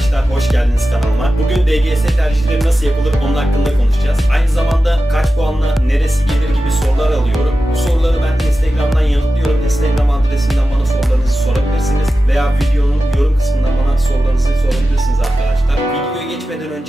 arkadaşlar, hoş geldiniz kanalıma. Bugün DGS tercihleri nasıl yapılır onun hakkında konuşacağız. Aynı zamanda kaç puanla neresi gelir gibi sorular alıyorum. Bu soruları ben Instagram'dan yanıtlıyorum. Instagram adresimden bana sorularınızı sorabilirsiniz. Veya videonun yorum kısmından bana sorularınızı sorabilirsiniz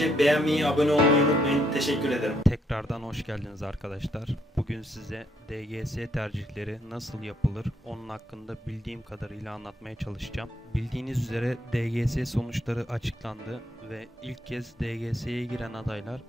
önce beğenmeyi, abone olmayı unutmayın. Teşekkür ederim. Tekrardan hoş geldiniz arkadaşlar. Bugün size DGS tercihleri nasıl yapılır onun hakkında bildiğim kadarıyla anlatmaya çalışacağım. Bildiğiniz üzere DGS sonuçları açıklandı ve ilk kez DGS'ye giren adaylar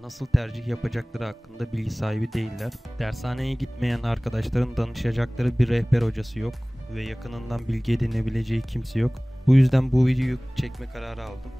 nasıl tercih yapacakları hakkında bilgi sahibi değiller. Dershaneye gitmeyen arkadaşların danışacakları bir rehber hocası yok ve yakınından bilgi edinebileceği kimse yok. Bu yüzden bu videoyu çekme kararı aldım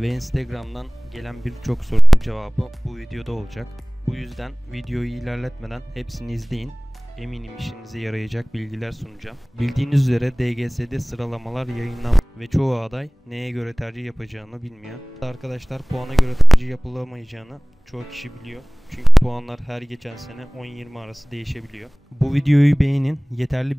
ve Instagram'dan gelen birçok sorunun cevabı bu videoda olacak. Bu yüzden videoyu ilerletmeden hepsini izleyin. Eminim işinize yarayacak bilgiler sunacağım. Bildiğiniz üzere DGS'de sıralamalar yayınlan ve çoğu aday neye göre tercih yapacağını bilmiyor. Arkadaşlar puana göre tercih yapılamayacağını çoğu kişi biliyor. Çünkü puanlar her geçen sene 10-20 arası değişebiliyor. Bu videoyu beğenin. Yeterli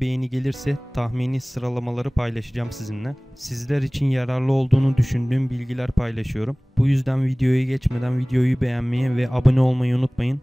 beğeni gelirse tahmini sıralamaları paylaşacağım sizinle. Sizler için yararlı olduğunu düşündüğüm bilgiler paylaşıyorum. Bu yüzden videoya geçmeden videoyu beğenmeyi ve abone olmayı unutmayın.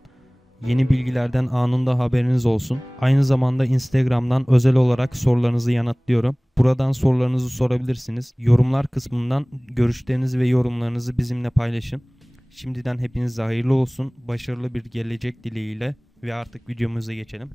Yeni bilgilerden anında haberiniz olsun. Aynı zamanda Instagram'dan özel olarak sorularınızı yanıtlıyorum. Buradan sorularınızı sorabilirsiniz. Yorumlar kısmından görüşlerinizi ve yorumlarınızı bizimle paylaşın. Şimdiden hepinize hayırlı olsun. Başarılı bir gelecek dileğiyle ve artık videomuza geçelim.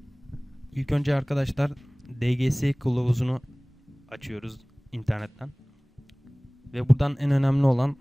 İlk önce arkadaşlar DGS kılavuzunu açıyoruz internetten. Ve buradan en önemli olan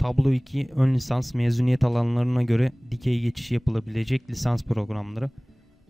Tablo 2 ön lisans mezuniyet alanlarına göre dikey geçiş yapılabilecek lisans programları.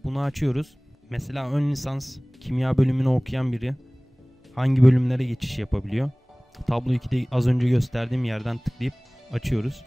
Bunu açıyoruz. Mesela ön lisans kimya bölümünü okuyan biri hangi bölümlere geçiş yapabiliyor? Tablo 2'de az önce gösterdiğim yerden tıklayıp açıyoruz.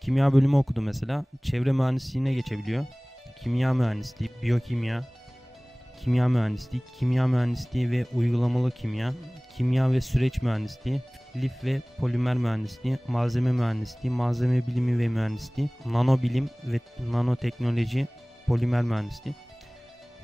Kimya bölümü okudu mesela. Çevre mühendisliğine geçebiliyor. Kimya mühendisliği, biyokimya, kimya mühendisliği, kimya mühendisliği ve uygulamalı kimya, kimya ve süreç mühendisliği, lif ve polimer mühendisliği, malzeme mühendisliği, malzeme bilimi ve mühendisliği, nanobilim ve nanoteknoloji, polimer mühendisliği.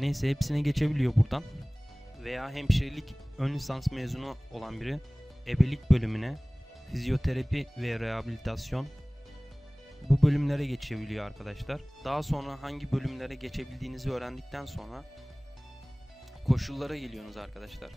Neyse hepsine geçebiliyor buradan. Veya hemşirelik ön lisans mezunu olan biri ebelik bölümüne, fizyoterapi ve rehabilitasyon bu bölümlere geçebiliyor arkadaşlar. Daha sonra hangi bölümlere geçebildiğinizi öğrendikten sonra koşullara geliyorsunuz arkadaşlar.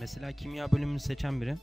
Mesela kimya bölümünü seçen biri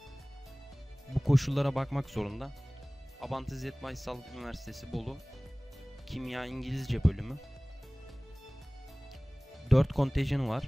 bu koşullara bakmak zorunda. Abant İzzet Baysal Üniversitesi Bolu Kimya İngilizce bölümü 4 kontenjanı var.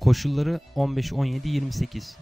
Koşulları 15, 17, 28.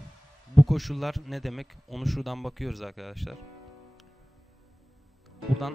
Bu koşullar ne demek? Onu şuradan bakıyoruz arkadaşlar. Buradan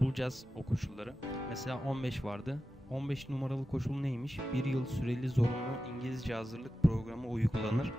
bulacağız o koşulları. Mesela 15 vardı. 15 numaralı koşul neymiş? Bir yıl süreli zorunlu İngilizce hazırlık programı uygulanır.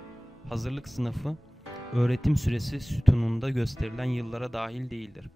Hazırlık sınıfı öğretim süresi sütununda gösterilen yıllara dahil değildir.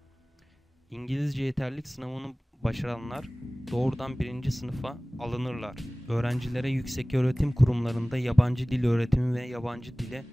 İngilizce yeterlik sınavını başaranlar doğrudan birinci sınıfa alınırlar. Öğrencilere yüksek öğretim kurumlarında yabancı dil öğretimi ve yabancı dile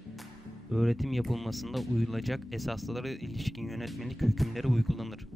öğretim yapılmasında uyulacak esaslara ilişkin yönetmelik hükümleri uygulanır.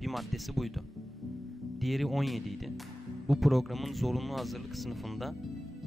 Bir maddesi buydu. Diğeri 17 idi. Bu programın zorunlu hazırlık sınıfında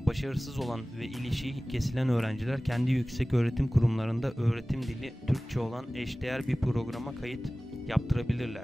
başarısız olan ve ilişiği kesilen öğrenciler kendi yüksek öğretim kurumlarında öğretim dili Türkçe olan eşdeğer bir programa kayıt yaptırabilirler.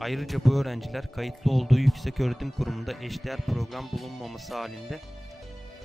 Ayrıca bu öğrenciler kayıtlı olduğu yüksek öğretim kurumunda eşdeğer program bulunmaması halinde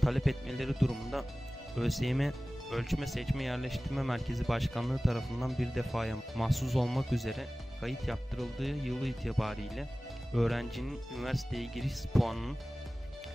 talep etmeleri durumunda ÖSYM Ölçme Seçme Yerleştirme Merkezi Başkanlığı tarafından bir defaya mahsus olmak üzere kayıt yaptırıldığı yılı itibariyle öğrencinin üniversiteye giriş puanının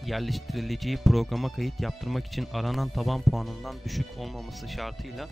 yerleştirileceği programa kayıt yaptırmak için aranan taban puanından düşük olmaması şartıyla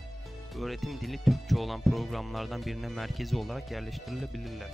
öğretim dili Türkçe olan programlardan birine merkezi olarak yerleştirilebilirler.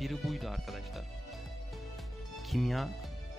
Biri buydu arkadaşlar. Kimya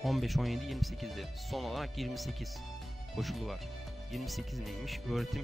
15, 17, 28'de. Son olarak 28 koşulu var. 28 neymiş? Öğretim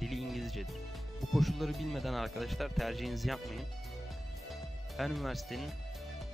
dili İngilizcedir. Bu koşulları bilmeden arkadaşlar tercihinizi yapmayın. Her üniversitenin,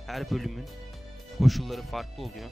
her bölümün koşulları farklı oluyor.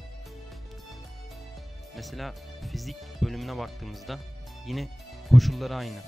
Mesela fizik bölümüne baktığımızda yine koşulları aynı.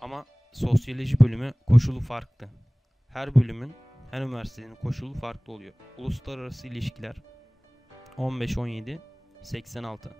Ama sosyoloji bölümü koşulu farklı. Her bölümün, her üniversitenin koşulu farklı oluyor. Uluslararası ilişkiler 15-17 86.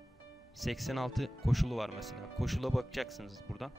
86 koşulu var mesela. Koşula bakacaksınız buradan.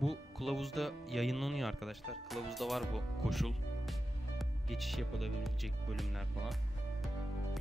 Bu kılavuzda yayınlanıyor arkadaşlar. Kılavuzda var bu koşul. Geçiş yapılabilecek bölümler falan.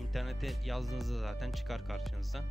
İnternete yazdığınızda zaten çıkar karşınıza.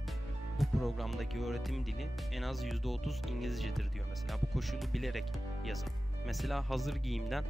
Bu programdaki öğretim dili en az %30 İngilizcedir diyor mesela. Bu koşulu bilerek yazın. Mesela hazır giyimden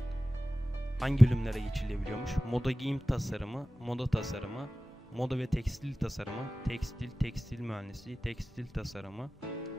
hangi bölümlere geçilebiliyormuş? Moda giyim tasarımı, moda tasarımı, moda ve tekstil tasarımı, tekstil, tekstil mühendisliği, tekstil tasarımı,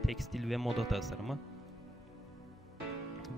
tekstil ve moda tasarımı.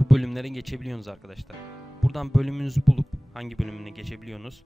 Bu bölümlere geçebiliyorsunuz arkadaşlar. Buradan bölümünüzü bulup hangi bölümüne geçebiliyorsunuz?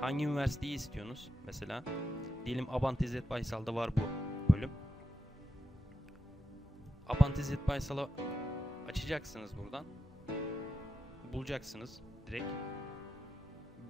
Hangi üniversiteyi istiyorsunuz? Mesela diyelim Abant İzzet Baysal'da var bu bölüm. Abant İzzet Baysal'a açacaksınız buradan. Bulacaksınız direkt.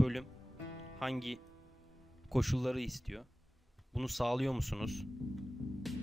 Bölüm hangi koşulları istiyor? Bunu sağlıyor musunuz?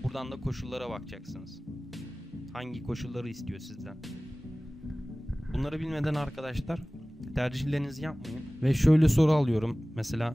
Buradan da koşullara bakacaksınız. Hangi koşulları istiyor sizden? Bunları bilmeden arkadaşlar tercihlerinizi yapmayın. Ve şöyle soru alıyorum. Mesela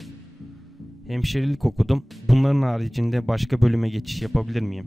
hemşirelik okudum. Bunların haricinde başka bölüme geçiş yapabilir miyim?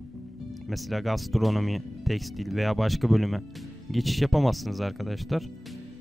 Mesela gastronomi, tekstil veya başka bölüme geçiş yapamazsınız arkadaşlar.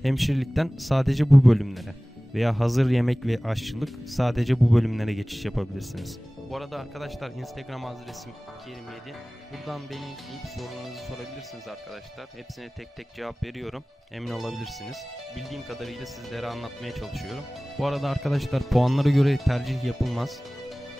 Hemşirelikten sadece bu bölümlere veya hazır yemek ve aşçılık sadece bu bölümlere geçiş yapabilirsiniz. Bu arada arkadaşlar Instagram adresim Kerim7. Buradan beni ilk sorularınızı sorabilirsiniz arkadaşlar. Hepsine tek tek cevap veriyorum. Emin olabilirsiniz. Bildiğim kadarıyla sizlere anlatmaya çalışıyorum. Bu arada arkadaşlar puanlara göre tercih yapılmaz.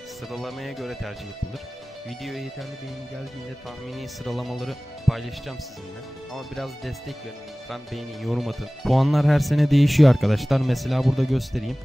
Sıralamaya göre tercih yapılır. Videoya yeterli beğeni geldiğinde tahmini sıralamaları paylaşacağım sizinle. Ama biraz destek verin lütfen beğenin, yorum atın. Puanlar her sene değişiyor arkadaşlar. Mesela burada göstereyim.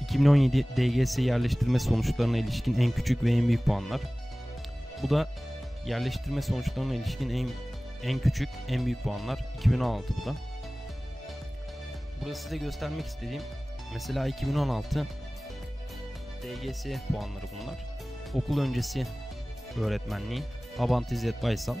2017 DGS yerleştirme sonuçlarına ilişkin en küçük ve en büyük puanlar. Bu da yerleştirme sonuçlarına ilişkin en en küçük, en büyük puanlar. 2016 bu da. Burada size göstermek istediğim mesela 2016 DGS puanları bunlar. Okul öncesi öğretmenliği Abant İzzet Baysal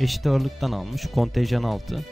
eşit ağırlıktan almış. Kontenjan 6.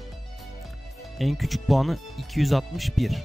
En küçük puanı 261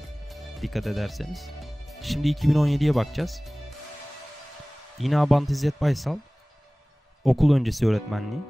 dikkat ederseniz. Şimdi 2017'ye bakacağız. Yine Abant İzzet Baysal okul öncesi öğretmenliği.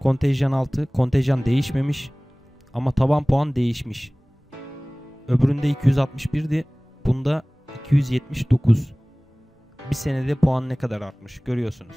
Kontenjan 6. Kontenjan değişmemiş ama taban puan değişmiş. Öbüründe 261'di. Bunda 279. Bir senede puan ne kadar artmış görüyorsunuz.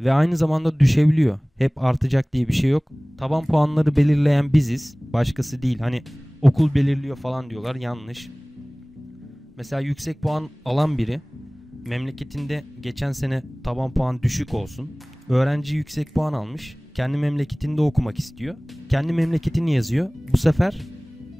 Ve aynı zamanda düşebiliyor. Hep artacak diye bir şey yok. Taban puanları belirleyen biziz. Başkası değil. Hani okul belirliyor falan diyorlar. Yanlış. Mesela yüksek puan alan biri memleketinde geçen sene taban puan düşük olsun. Öğrenci yüksek puan almış. Kendi memleketinde okumak istiyor. Kendi memleketini yazıyor. Bu sefer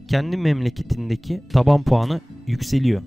kendi memleketindeki taban puanı yükseliyor.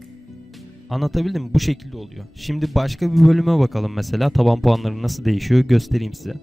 Anlatabildim mi? Bu şekilde oluyor. Şimdi başka bir bölüme bakalım mesela. Taban puanları nasıl değişiyor göstereyim size.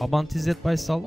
Abant İzzet Baysal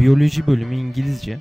Biyoloji bölümü İngilizce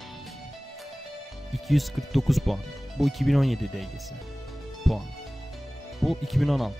249 puan. Bu 2017 DGS puan. Bu 2016.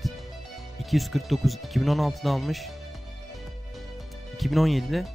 249 2016'da almış. 2017'de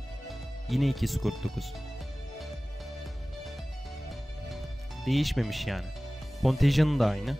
yine 249. Değişmemiş yani. Kontenjanı da aynı.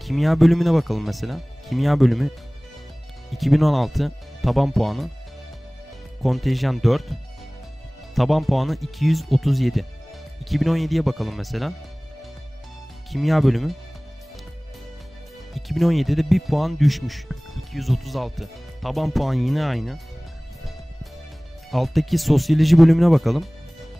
Kimya bölümüne bakalım mesela. Kimya bölümü 2016 taban puanı kontenjan 4 taban puanı 237. 2017'ye bakalım mesela. Kimya bölümü 2017'de bir puan düşmüş. 236. Taban puan yine aynı. Alttaki sosyoloji bölümüne bakalım.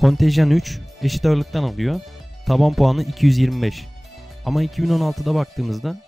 Kontenjan 3 eşit ağırlıktan alıyor. Taban puanı 225. Ama 2016'da baktığımızda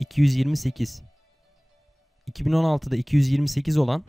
228. 2016'da 228 olan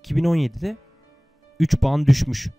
2017'de 3 puan düşmüş.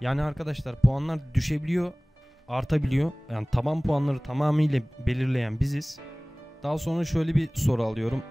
Yani arkadaşlar puanlar düşebiliyor, artabiliyor. Yani taban puanları tamamıyla belirleyen biziz. Daha sonra şöyle bir soru alıyorum.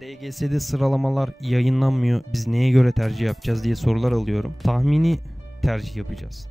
DGS'de sıralamalar yayınlanmıyor. Biz neye göre tercih yapacağız diye sorular alıyorum. Tahmini tercih yapacağız.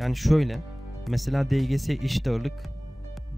Yani şöyle Mesela DGS eşit ağırlık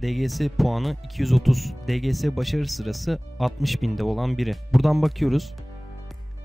DGS puanı 230. DGS başarı sırası 60 binde olan biri. Buradan bakıyoruz.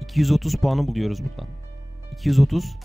230 puanı buluyoruz buradan. 230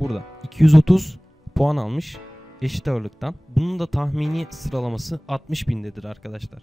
burada. 230 puan almış eşit ağırlıktan. Bunun da tahmini sıralaması 60 bindedir arkadaşlar.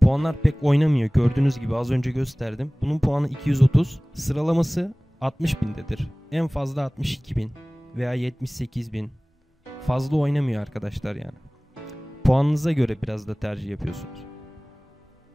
Puanlar pek oynamıyor. Gördüğünüz gibi az önce gösterdim. Bunun puanı 230. Sıralaması 60 bindedir. En fazla 62 bin veya 78 bin. Fazla oynamıyor arkadaşlar yani. Puanınıza göre biraz da tercih yapıyorsunuz.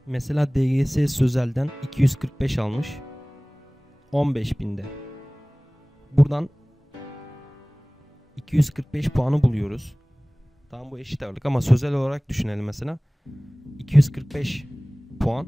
Mesela DGS Sözel'den 245 almış. 15 binde. Buradan 245 puanı buluyoruz. Tamam bu eşit ağırlık ama sözel olarak düşünelim mesela. 245 puan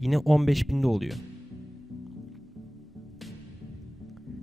yine 15 binde oluyor.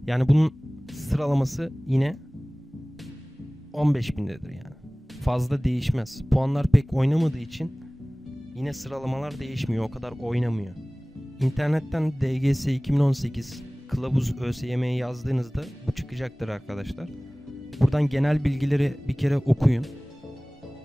Yani bunun sıralaması yine 15 bindedir yani. Fazla değişmez. Puanlar pek oynamadığı için yine sıralamalar değişmiyor. O kadar oynamıyor. İnternetten DGS 2018 kılavuz ÖSYM'ye yazdığınızda bu çıkacaktır arkadaşlar. Buradan genel bilgileri bir kere okuyun.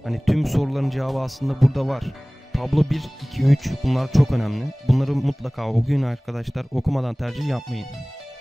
Hani tüm soruların cevabı aslında burada var. Tablo 1, 2, 3 bunlar çok önemli. Bunları mutlaka okuyun arkadaşlar. Okumadan tercih yapmayın.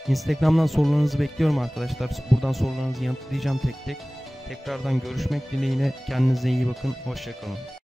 Instagram'dan sorularınızı bekliyorum arkadaşlar. Buradan sorularınızı yanıtlayacağım tek tek. Tekrardan görüşmek dileğiyle. Kendinize iyi bakın. Hoşçakalın.